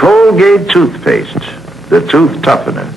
Colgate toothpaste, the tooth toughener.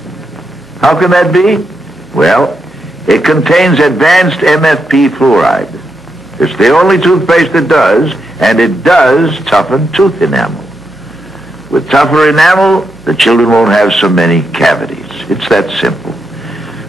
How can that be? Well, it contains advanced MFP fluoride. It's the only toothpaste that does, and it does toughen tooth enamel. With tougher enamel, the children won't have so many cavities. It's that simple.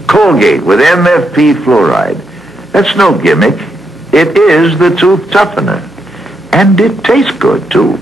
Colgate with MFP fluoride. That's no gimmick. It is the tooth toughener. And it tastes good, too.